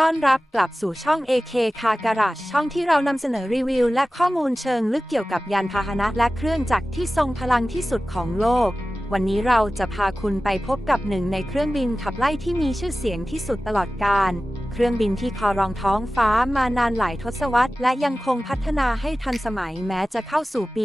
ต้อนรับกลับสู่ช่อง AK Car Garage ช่องที่เรานำเสนอรีวิว และข้อมูลเชิงลึกเกี่ยวกับยานพาหนะและเครื่องจักรที่ทรงพลังที่สุดของโลก วันนี้เราจะพาคุณไปพบกับหนึ่งในเครื่องบินขับไล่ที่มีชื่อเสียงที่สุดตลอดกาล เครื่องบินที่ครองท้องฟ้ามานานหลายทศวรรษ และยังคงพัฒนาให้ทันสมัยแม้จะเข้าสู่ปี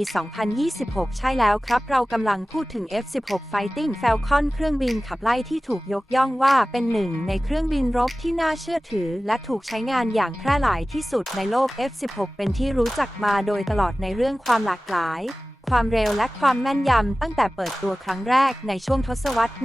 2026 ใช่แล้วครับ เรากำลังพูดถึง F-16 Fighting Falcon เครื่องบินขับไล่ที่ถูกยกย่องว่าเป็นหนึ่งในเครื่องบินรบที่น่าเชื่อถือ และถูกใช้งานอย่างแพร่หลายที่สุดในโลก F-16 เป็นที่รู้จักมาโดยตลอดในเรื่องความหลากหลายความเร็วและความแม่นยำตั้งแต่เปิดตัวครั้งแรกในช่วงทศวรรษ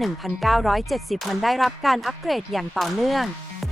1970 มันได้รับการอัปเกรดอย่างต่อเนื่อง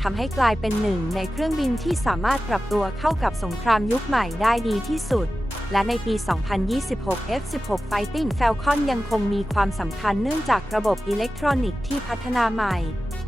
ทำให้กลายเป็นหนึ่งในเครื่องบินที่สามารถปรับตัวเข้ากับสงครามยุคใหม่ได้ดีที่สุด และในปี 2026 F-16 Fighting Falcon ยังคงมีความสำคัญเนื่องจากระบบอิเล็กทรอนิกส์ที่พัฒนาใหม่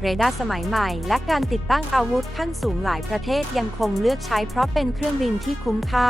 เรดาร์สมัยใหม่ และการติดตั้งอาวุธขั้นสูงหลายประเทศยังคงเลือกใช้เพราะเป็นเครื่องบินที่คุ้มค่า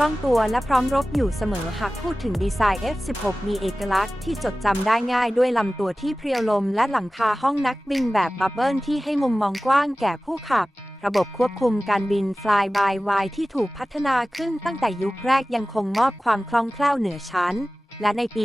คล่องตัวและพร้อมรบอยู่เสมอหากพูดถึงดีไซน์ F16 มีเอกลักษณ์ที่จดจำได้ง่ายด้วยลำตัวที่เพรียวลมและหลังคาห้องนักบินแบบบับเบิลที่ให้มุมมองกว้างแก่ผู้ขับ ระบบควบคุมการบิน Fly by Wire ที่ถูกพัฒนาขึ้นตั้งแต่ยุคแรกยังคงมอบความคล่องแคล่วเหนือชั้น และในปี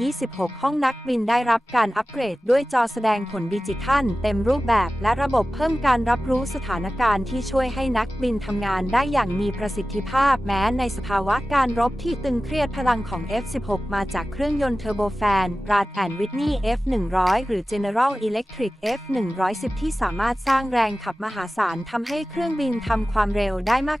2026 ห้องนักบินได้รับการอัปเกรดด้วยจอแสดงผลดิจิทัล เต็มรูปแบบและระบบเพิ่มการรับรู้สถานการณ์ที่ช่วยให้นักบินทำงานได้อย่างมีประสิทธิภาพแม้ในสภาวะการรบที่ตึงเครียดพลังของ F16 มาจากเครื่องยนต์เทอร์โบแฟน Pratt Whitney F100 หรือ General Electric F110 ที่สามารถสร้างแรงขับมหาศาลทำให้เครื่องบินทำความเร็วได้มาก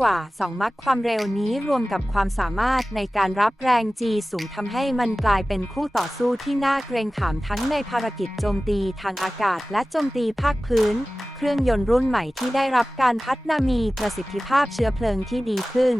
กว่า 2 มักความเร็วนี้รวมกับความสามารถในการรับแรง G สูงทำใหให้มันกลายเป็นคู่ต่อสู้ที่น่าเกรงขามทั้งในภารกิจโจมตีทางอากาศและโจมตีภาคพื้น เครื่องยนต์รุ่นใหม่ที่ได้รับการพัฒนามีประสิทธิภาพเชื้อเพลิงที่ดีขึ้น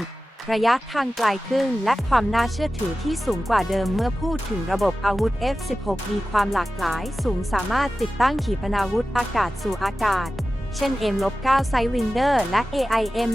ระยะทางไกลขึ้นและความน่าเชื่อถือที่สูงกว่าเดิมเมื่อพูดถึงระบบอาวุธ F16 มีความหลากหลาย สูงสามารถติดตั้งขีปนาวุธอากาศสู่อากาศ เช่น M-9 Sidewinder และ AIM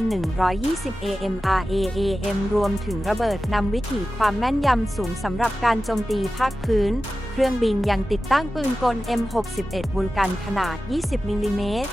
120 AMRAAM รวมถึงระเบิดนำวิถีความแม่นยำสูงสำหรับการโจมตีภาคพื้น เครื่องบินยังติดตั้งปืนกล M61 บุลกันขนาด 20 มิลลิเมตร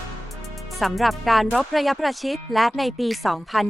สำหรับการรบระยะประชิด และในปี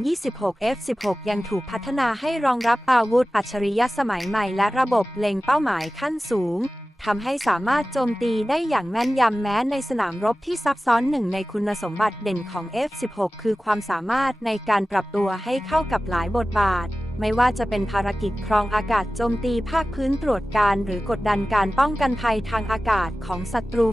2026 F16 ยังถูกพัฒนาให้รองรับอาวุธอัจฉริยะสมัยใหม่และระบบเล็งเป้าหมายขั้นสูง ทำให้สามารถโจมตีได้อย่างแม่นยำแม้ในสนามรบที่ซับซ้อนหนึ่งในคุณสมบัติเด่นของ F16 คือความสามารถในการปรับตัวให้เข้ากับหลายบทบาท ไม่ว่าจะเป็นภารกิจครองอากาศโจมตีภาคพื้นตรวจการ หรือกดดันการป้องกันภัยทางอากาศของศัตรู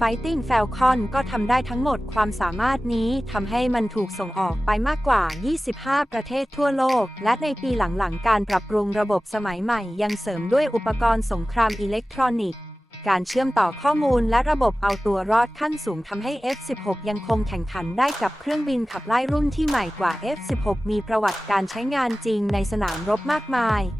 Fighting Falcon ก็ทำได้ทั้งหมดความสามารถนี้ทำให้มันถูกส่งออกไปมากกว่า 25 ประเทศทั่วโลก และในปีหลังๆ การปรับปรุงระบบสมัยใหม่ ยังเสริมด้วยอุปกรณ์สงครามอิเล็กทรอนิกส์ การเชื่อมต่อข้อมูลและระบบเอาตัวรอดขั้นสูงทำให้ F16 ยังคงแข่งขันได้กับเครื่องบินขับไล่รุ่นที่ใหม่กว่า F16 มีประวัติการใช้งานจริงในสนามรบมากมาย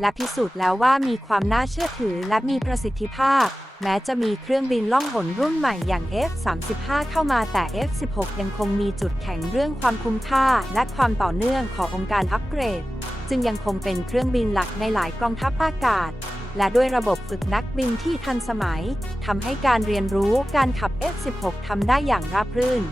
และพิสูจน์แล้วว่ามีความน่าเชื่อถือและมีประสิทธิภาพ แม้จะมีเครื่องบินล่องหนรุ่นใหม่อย่าง F35 เข้ามาแต่ F16 ยังคงมีจุดแข็งเรื่องความคุ้มค่า และความต่อเนื่องขององค์การอัปเกรด จึงยังคงเป็นเครื่องบินหลักในหลายกองทัพอากาศ และด้วยระบบฝึกนักบินที่ทันสมัยทำให้การเรียนรู้การขับ F16 ทำได้อย่างราบรื่น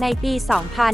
ในปี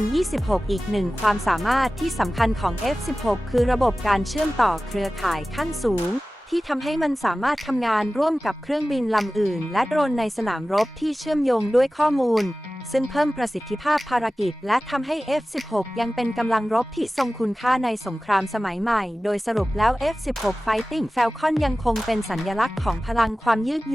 2026 อีกหนึ่งความสามารถที่สำคัญของ F16 คือระบบการเชื่อมต่อเครือข่ายขั้นสูง ที่ทำให้มันสามารถทำงานร่วมกับเครื่องบินลำอื่น และโดรนในสนามรบที่เชื่อมโยงด้วยข้อมูลซึ่งเพิ่มประสิทธิภาพภารกิจ และทำให้ F16 ยังเป็นกำลังรบที่ทรงคุณค่าในสงครามสมัยใหม่ โดยสรุปแล้ว F16 Fighting Falcon ยังคงเป็นสัญญลักษณ์ของพลังความยืดห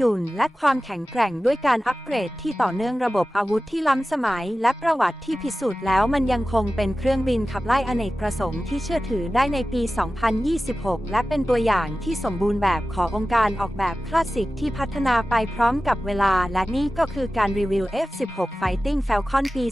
ยุ่น และความแข็งแกร่งด้วยการอัปเกรดที่ต่อเนื่องระบบอาวุธที่ล้ำสมัย และประวัติที่พิสูจน์แล้วมันยังคงเป็นเครื่องบินขับไล่อเนกประสงค์ที่เชื่อถือได้ในปี 2026 และเป็นตัวอย่างที่สมบูรณ์แบบขององค์การออกแบบคลาสสิกที่พัฒนาไปพร้อมกับเวลา และนี่ก็คือการรีวิว F16 Fighting Fighting Falcon ปี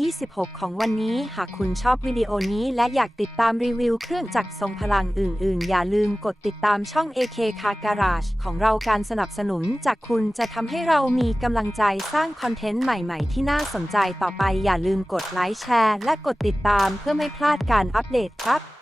2026 ของวันนี้ หากคุณชอบวิดีโอนี้และอยากติดตามรีวิวเครื่องจักรทรงพลังอื่น ๆ อย่าลืมกดติดตามช่อง AK Car Garage ของเราการสนับสนุนจากคุณจะทำให้เรามีกำลังใจสร้างคอนเทนต์ใหม่ ๆ ที่น่าสนใจต่อไปอย่าลืมกดไลค์แชร์และกดติดตามเพื่อไม่พลาดการอัปเดตครับ